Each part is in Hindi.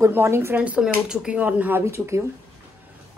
गुड मॉर्निंग फ्रेंड्स तो मैं उठ चुकी हूँ और नहा भी चुकी हूँ।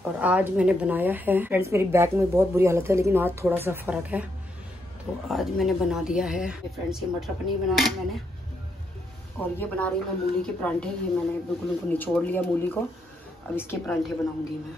और आज मैंने बनाया है। फ्रेंड्स मेरी बैक में बहुत बुरी हालत है, लेकिन आज थोड़ा सा फ़र्क है। तो आज मैंने बना दिया है। फ्रेंड्स ये मटर पनीर बनाया मैंने। और ये बना रही मैं मूली के परांठे। ये मैंने बिल्कुल उनको निचोड़ लिया मूली को। अब इसके परांठे बनाऊँगी मैं।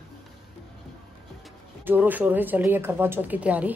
जोरों शोरों से चल रही है करवा चौथ की तैयारी।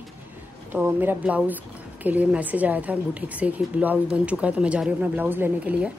तो मेरा ब्लाउज़ के लिए मैसेज आया था बुटीक से कि ब्लाउज़ बन चुका है तो मैं जा रही हूँ अपना ब्लाउज़ लेने के लिए।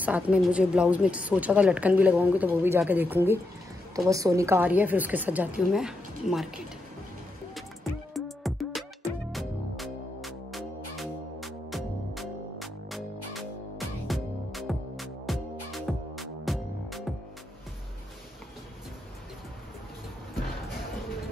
साथ में मुझे ब्लाउज़ में सोचा था लटकन भी लगाऊँगी तो वो भी जाके देखूँगी। तो बस सोनी का आ रही है फिर उसके साथ जाती हूँ मैं मार्केट।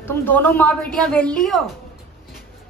तुम दोनों माँ बेटियाँ वेली हो?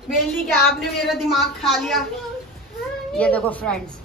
वेली क्या? आपने मेरा दिमाग खा लिया। ये देखो फ्रेंड्स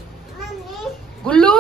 गुल्लू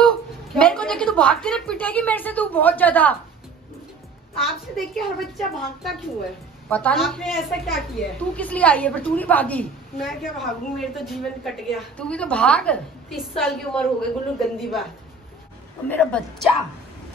मेरे को देखी तू भागती रहे पिटेगी मेरे से तू बहुत ज़्यादा। आपसे देख के हर बच्चा भागता क्यों है? पता नहीं। आपने ऐसा क्या किया है? तू किस लिए आई है? पर तू नहीं भागी। मैं क्या भागू? मेरे तो जीवन कट गया। तू भी तो भाग। तीस साल की उम्र हो गई गुल्लू गंदी बात। और मेरा बच्चा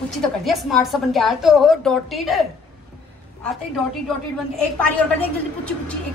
पुच्ची तो कर दिया स्मार्ट सा बन के आया तो हो डॉटेड आते ही डॉटेड डॉटेड बन के एक पारी और कर दे जल्दी पुच्ची पुच्ची एक।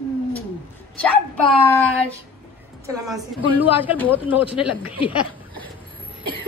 हम्म, शाबाश। चला मासी। गुल्लू आजकल बहुत नोचने लग गई है।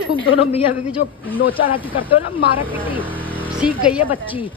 तुम दोनों मियाँ बीवी जो नोचा नाची करते हो ना मारा पीटी सीख गई है बच्ची।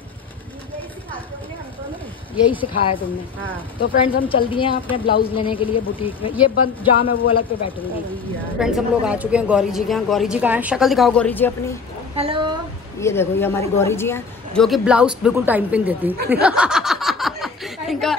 यही सिखाया तुमने। हाँ। तो फ्रेंड्स हम चल दिए हैं अपने ब्लाउज लेने के लिए बुटीक में। ये बंद जाम है वो अलग पे बैठूँगी। फ्रेंड्स हम लोग आ चुके हैं गौरी जी के यहाँ। गौरी जी कहाँ है? शक्ल दिखाओ गौरी जी अपनी। हेलो। ये देखो ये हमारी गौरी जी हैं जो कि ब्लाउज बिल्कुल टाइम पे नहीं देती। इनका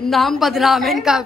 नाम बदनाम है इनका।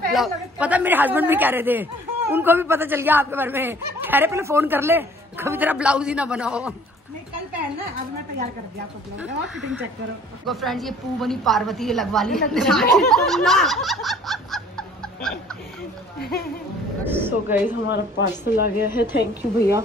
पता मेरे हस्बैंड भी कह रहे थे उनको भी पता चल गया आपके बारे में। कह रहे पहले फ़ोन कर ले कभी तेरा ब्लाउज ही ना बनाओ। मैं कल पहनना अब मैं तैयार कर दिया आपको और फिटिंग चेक करो। फ्रेंड्स ये पू बनी पार्वती ये लगवा ली सो गाइस हमारा पार्सल आ गया है। थैंक यू भैया।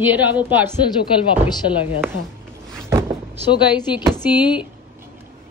ये रहा वो पार्सल जो कल वापस चला गया था। सो so गाइस ये किसी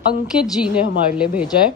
अंकित जी ने हमारे लिए भेजा है।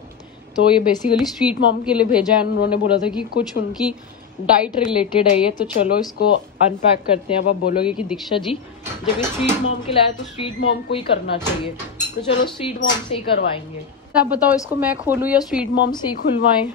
तो ये बेसिकली स्ट्रीट मॉम के लिए भेजा है। उन्होंने बोला था कि कुछ उनकी डाइट रिलेटेड है ये। तो चलो इसको अनपैक करते हैं। अब आप बोलोगे कि दीक्षा जी, जब ये स्ट्रीट मॉम के लाया तो स्ट्रीट मॉम को ही करना चाहिए। तो चलो स्ट्रीट मॉम से ही करवाएँगे। आप बताओ इसको मैं खोलूँ या स्ट्रीट मॉम से ही खुलवाएँ?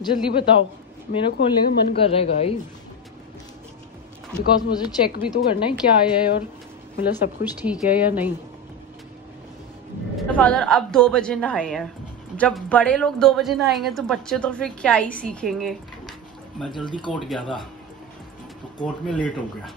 जल्दी बताओ। मेरा खोलने का मन कर रहा है गाइस बिकॉज़ मुझे चेक भी तो करना है, क्या आया है और मतलब सब कुछ ठीक है या नहीं। फादर अब दो बजे नहाए हैं। जब बड़े लोग दो बजे नहाएँगे तो बच्चे तो फिर क्या ही सीखेंगे। मैं जल्दी कोर्ट गया था तो कोर्ट में लेट हो गया।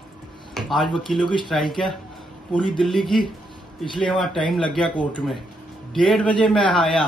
आज वकीलों की स्ट्राइक है पूरी दिल्ली की इसलिए वहाँ टाइम लग गया कोर्ट में। डेढ़ बजे मैं आया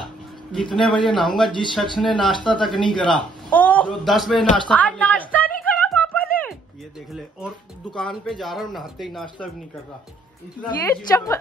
कितने बजे नहाऊँगा जिस शख्स ने नाश्ता तक नहीं करा ओ जो दस बजे नाश्ता आज। नाश्ता नहीं करा पापा ने? ये देख ले और दुकान पे जा रहा हूँ नहाते ही नाश्ता भी नहीं कर रहा। इतना ये चम...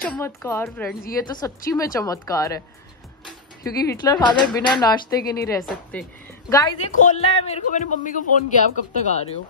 चमत्कार फ्रेंड्स ये तो सच्ची में चमत्कार है। क्योंकि हिटलर फादर बिना नाश्ते के नहीं रह सकते। गाइस ये खोलना है मेरे को मेरी मम्मी को फ़ोन किया आप कब तक आ रहे हो?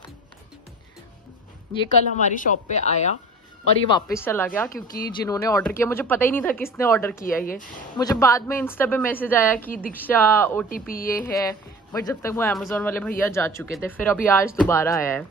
ये कल हमारी शॉप पे आया और ये वापस चला गया क्योंकि जिन्होंने ऑर्डर किया मुझे पता ही नहीं था किसने ऑर्डर किया ये। मुझे बाद में इंस्टा पे मैसेज आया कि दीक्षा ओ ये है बट जब तक वो अमेजोन वाले भैया जा चुके थे फिर अभी आज दोबारा आया है।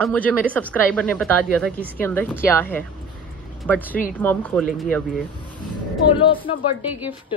और मुझे मेरे सब्सक्राइबर ने बता दिया था कि इसके अंदर क्या है। बट स्वीट मॉम खोलेंगी अब ये। खोलो अपना बर्थडे गिफ्ट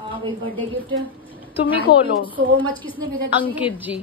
हाँ भाई बर्थडे गिफ्ट तुम ही खोलो। सो मच किसने भेजा अंकित जी।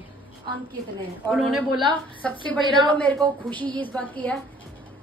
अंकित ने। और उन्होंने बोला सबसे बड़ी मेरे को खुशी इस बात की है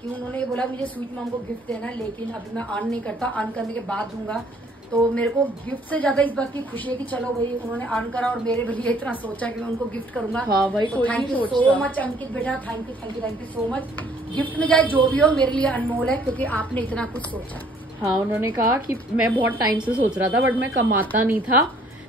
कि उन्होंने ये बोला मुझे स्वीट मॉम को गिफ्ट देना है लेकिन अभी मैं अर्न नहीं करता। अर्न करने के बाद दूँगा। तो मेरे को गिफ्ट से ज़्यादा इस बात की खुशी है कि चलो भाई उन्होंने अर्न करा और मेरे लिए इतना सोचा कि मैं उनको गिफ्ट करूँगा। हाँ भाई, तो thank you so much Ankit बेटा thank you thank you thank you so much gift में जाए जो भी हो मेरे लिए अनमोल है क्योंकि आपने इतना कुछ सोचा। हाँ उन्होंने कहा कि मैं बहुत टाइम से सोच रहा था बट मैं कमाता नहीं था।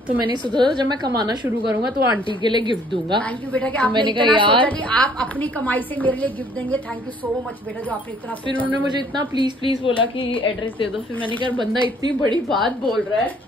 तो मैंने सोचा था जब मैं कमाना शुरू करूँगा तो आंटी के लिए गिफ्ट दूँगा। थैंक यू बेटा कि तो मैंने कहा, यार- आप अपनी कमाई से मेरे लिए गिफ्ट देंगे। थैंक यू सो मच बेटा जो आपने इतना फिर उन्होंने मुझे इतना प्लीज़ प्लीज़ बोला कि एड्रेस दे दो। फिर मैंने कहा बंदा इतनी बड़ी बात बोल रहा है।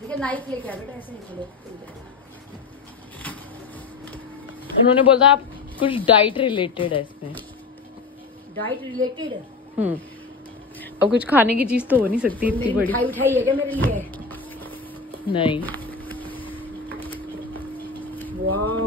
देखिए नाइफ लेके आ बेटा ऐसे उन्होंने बोला आप कुछ डाइट रिलेटेड है इसमें। डाइट रिलेटेड है? हम्म। अब कुछ खाने की चीज़ तो हो नहीं सकती इतनी बड़ी। मिठाई उठाई है क्या मेरे लिए? नहीं।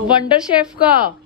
वंडर शेफ का।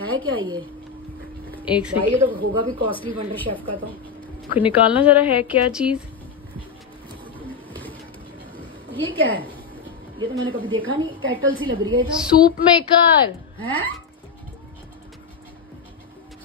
है क्या ये? एक सेकंड ये तो होगा भी कॉस्टली वंडर शेफ का तो। निकालना जरा है क्या चीज़? ये क्या है? ये तो मैंने कभी देखा नहीं। कैटल सी लग रही है तो। सूप मेकर है?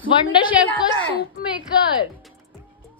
वंडर शेफ को सूप मेकर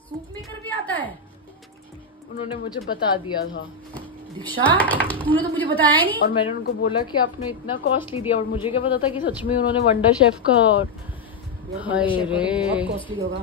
सूप मेकर भी आता है? उन्होंने मुझे बता दिया था। दीक्षा तूने तो मुझे बताया नहीं। और मैंने उनको बोला कि आपने इतना कॉस्टली दिया और मुझे क्या पता था कि सच में उन्होंने वंडर शेफ का और हाय रे। बहुत कॉस्टली होगा।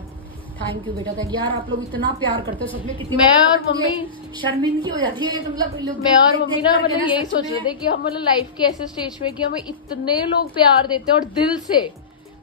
थैंक यू बेटा। यार आप लोग इतना प्यार करते हो सच में कितनी मैं और तो मम्मी- शर्मिंदगी हो जाती है मतलब लोग मैं और मम्मी ना मतलब यही सच सोच रहे थे कि हम मतलब लाइफ के ऐसे स्टेज में कि हमें इतने लोग प्यार देते हैं और दिल से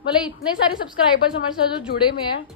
मतलब इतने सारे सब्सक्राइबर्स हमारे साथ जो जुड़े हुए हैं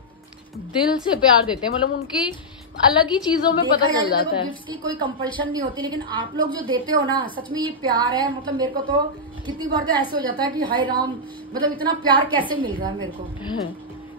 दिल से प्यार देते हैं। मतलब उनकी अलग ही चीज़ों में पता चल तो जाता है। गिफ्ट्स की कोई कंपल्शन नहीं होती लेकिन आप लोग जो देते हो ना सच में ये प्यार है। मतलब मेरे को तो कितनी बार तो ऐसे हो जाता है कि हाय राम मतलब इतना प्यार कैसे मिल रहा है मेरे को?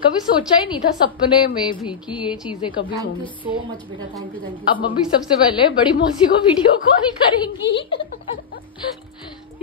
कभी सोचा ही नहीं था सपने में भी कि ये चीज़ें कभी थैंक यू होंगी। सो मच बेटा थैंक यू थैंक यू अब मम्मी सबसे पहले बड़ी मौसी को वीडियो कॉल करेंगी।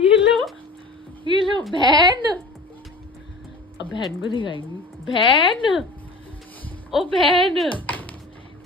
ये लो ये लो बहन। अब बहन को दिखाएँगी। बहन ओ बहन।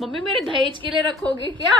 मम्मी मेरे दहेज के लिए रखोगे क्या?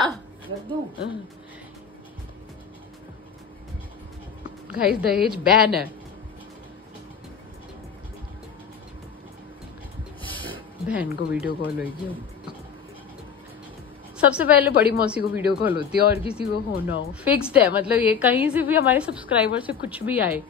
गाइस दहेज बैन है। बहन को वीडियो कॉल होगी। सबसे पहले बड़ी मौसी को वीडियो कॉल होती है और किसी को हो ना हो। फिक्स्ड है मतलब ये कहीं से भी हमारे सब्सक्राइबर से कुछ भी आए।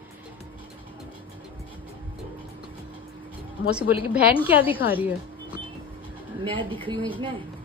मौसी बोलेगी बहन क्या दिखा रही है? मैं दिख रही हूँ इसमें।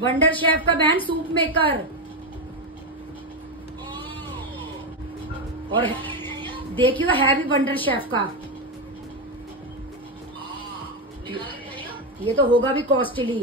वंडर शेफ का बहन सूप मेकर। और देखियो है भी वंडर शेफ का। ये तो होगा भी कॉस्टली।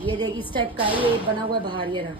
ये देख, इस टाइप का ये बना हुआ है बाहर, ये रहा।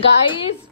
गाइस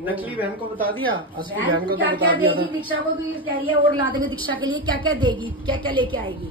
नकली बहन को बता दिया असली बहन को तो क्या क्या देगी? दीक्षा को भी कह रही है और ला देंगे दीक्षा के लिए क्या क्या देगी? क्या क्या लेके आएगी?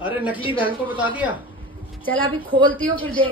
अरे नकली बहन को बता दिया। चल अभी खोलती हूँ फिर दे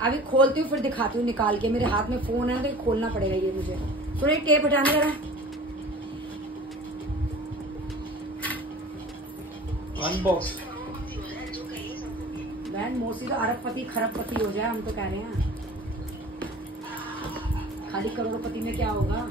अभी खोलती हूँ फिर दिखाती हूँ निकाल के। मेरे हाथ में फ़ोन है तो खोलना पड़ेगा ये मुझे। थोड़ी टेप हटाने जरा। अनबॉक्स बहन मोसी तो अरबपति खरबपति हो जाए हम तो कह रहे हैं। खाली करोड़पति में क्या होगा?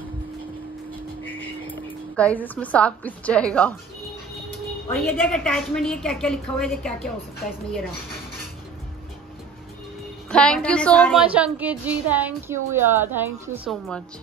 गाइस इसमें साग पिस जाएगा। और ये देख अटैचमेंट ये क्या क्या लिखा हुआ है? ये क्या क्या हो सकता है इसमें ये रहा। Thank you so much Ankit ji thank you यार थैंक यू सो मच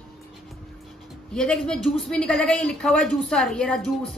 ये देख इसमें जूस भी निकल जाएगा ये लिखा हुआ है जूसर ये रहा जूस